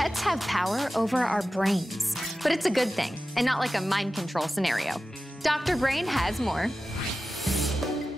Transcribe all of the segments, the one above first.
Pets have power over our brains, but it's a good thing and not like a mind control scenario. Dr. Brain has more.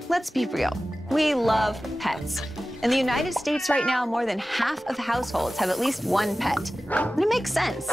Let's be real. We love pets. In the United States right now, more than half of households have at least one pet. And it makes sense.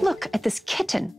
Look at this kitten.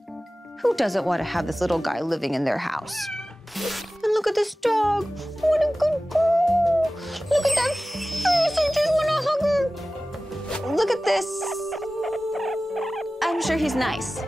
Who doesn't want to have this little guy living in their house? And look at this dog. What a good girl. Look at that face. I just want to hug her. Look at this. Sure he's nice.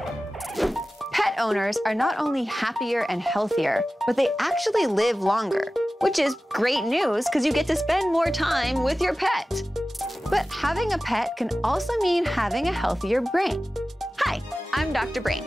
Pet owners are not only happier and healthier, but they actually live longer, which is great news because you get to spend more time with your pet. But having a pet can also mean having a healthier brain. Hi, I'm Dr. Brain.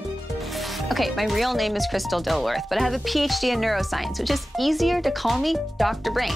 Okay, my real name is Crystal Dilworth, but I have a PhD in neuroscience, which is easier to call me Dr. Brain.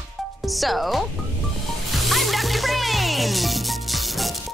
So, I'm Dr. Brain!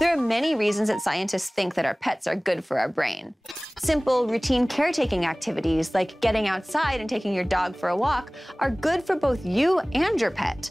There are many reasons that scientists think that our pets are good for our brain. Simple, routine caretaking activities like getting outside and taking your dog for a walk are good for both you and your pet.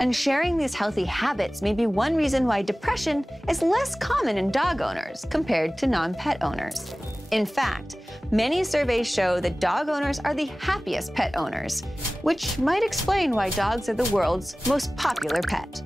And sharing these healthy habits may be one reason why depression is less common in dog owners compared to non-pet owners. In fact, many surveys show that dog owners are the happiest pet owners, which might explain why dogs are the world's most popular pet.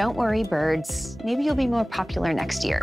Don't worry, birds. Maybe you'll be more popular next year.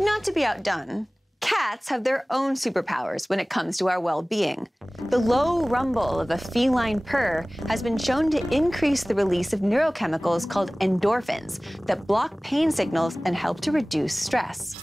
Not to be outdone, cats have their own superpowers when it comes to our well-being. The low rumble of a feline purr has been shown to increase the release of neurochemicals called endorphins that block pain signals and help to reduce stress.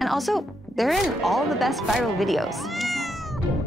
And also, they're in all the best viral videos.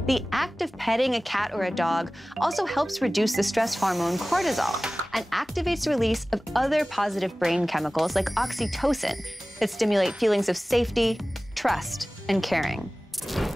The act of petting a cat or a dog also helps reduce the stress hormone cortisol and activates release of other positive brain chemicals like oxytocin that stimulate feelings of safety, trust, and caring.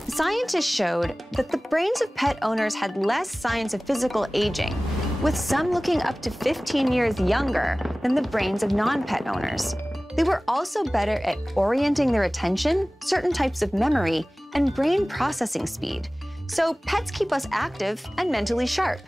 Scientists showed that the brains of pet owners had less signs of physical aging, with some looking up to 15 years younger than the brains of non-pet owners. They were also better at orienting their attention, certain types of memory, and brain processing speed. So pets keep us active and mentally sharp.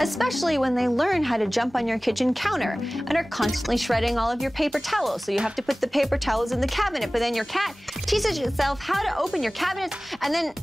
Especially when they learn how to jump on your kitchen counter and are constantly shredding all of your paper towels. So you have to put the paper towels in the cabinet, but then your cat teaches itself how to open your cabinets and then,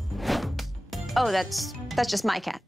oh, that's, that's just my cat.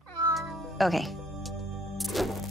Okay.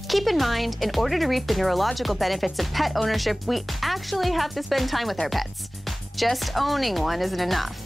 Keep in mind, in order to reap the neurological benefits of pet ownership, we actually have to spend time with our pets. Just owning one isn't enough.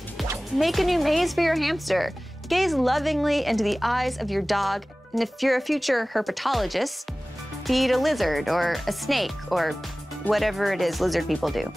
Make a new maze for your hamster. Gaze lovingly into the eyes of your dog, and if you're a future herpetologist, feed a lizard or a snake or whatever it is lizard people do.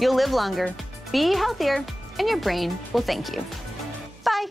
You'll live longer, be healthier, and your brain will thank you. Bye.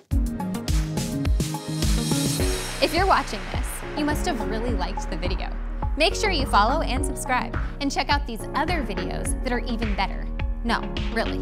If you're watching this, you must have really liked the video. Make sure you follow and subscribe, and check out these other videos that are even better. No, really.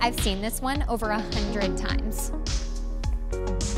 I've seen this one over a hundred times. Bye.